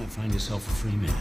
might find yourself a free man.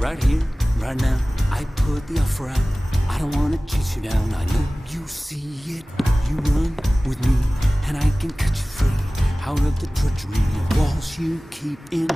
Right here, right now, I put the offer out. I don't wanna chase you down. I know you see it. You run with me, and I can cut you free out of the drudgery of walls you keep in.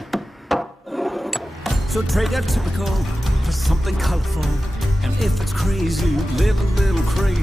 So trade that typical for something colorful. And if it's crazy, live a little crazy.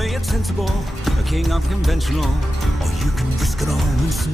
Play it sensible, a king of conventional, or you can risk it all and see.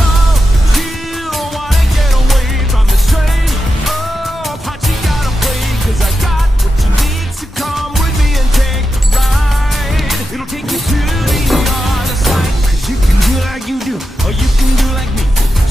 Don't you wanna get away from this train? Oh, gotta play, 'cause I got what you need, come with me and take the ride. It'll take you to the other side, 'cause you can do like you do, or you can do like me.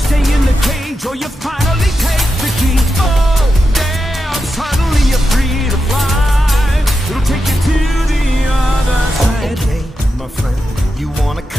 Stay in the cage, or you finally take the key.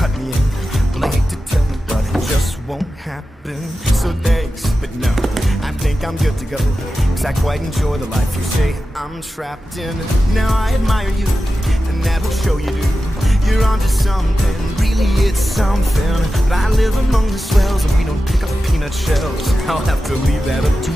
Cut me in. Well, I hate to tell you, but it just won't happen. So thanks, but no, I think I'm good to go. Cause I quite enjoy the life you say I'm trapped in. Now I admire you, and that'll show you do. You're onto something, really it's something. But I live among the swells, and we don't pick up peanut shells. I'll have to leave that up to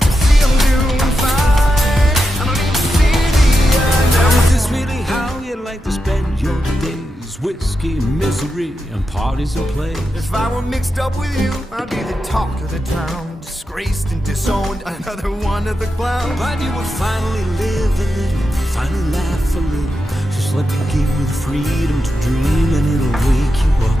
days? Whiskey, misery, and parties and play. If I were mixed up with you, I'd be the talk of the town. Disgraced and disowned, another one of the clowns. But you will finally live a little, finally laugh a little. Just let me give you the freedom to dream, and it'll wake you up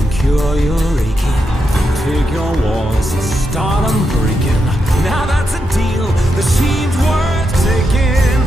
and cure your aching. Take your walls and start them breaking. Now that's a deal that seems worth taking.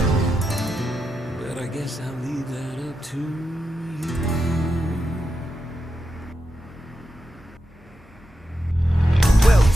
But I guess I'll leave that up to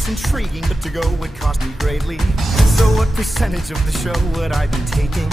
it's intriguing, but to go would cost me greatly. So, what percentage of the show would I be taking?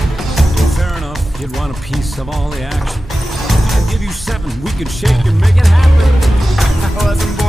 Fair enough, you'd want a piece of all the action. I'd give you seven, we could shake and make it happen. I wasn't born